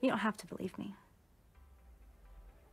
You don't have to believe me.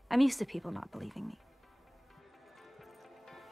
I'm used to people not believing me.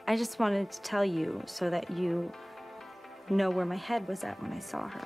I just wanted to tell you so that you know where my head was at when I saw her.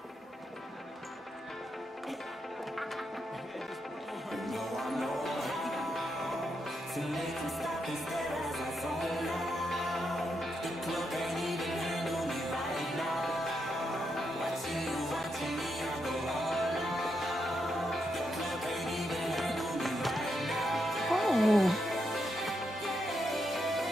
Watching you, watching me, I go on.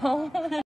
红 红